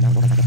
なるほど。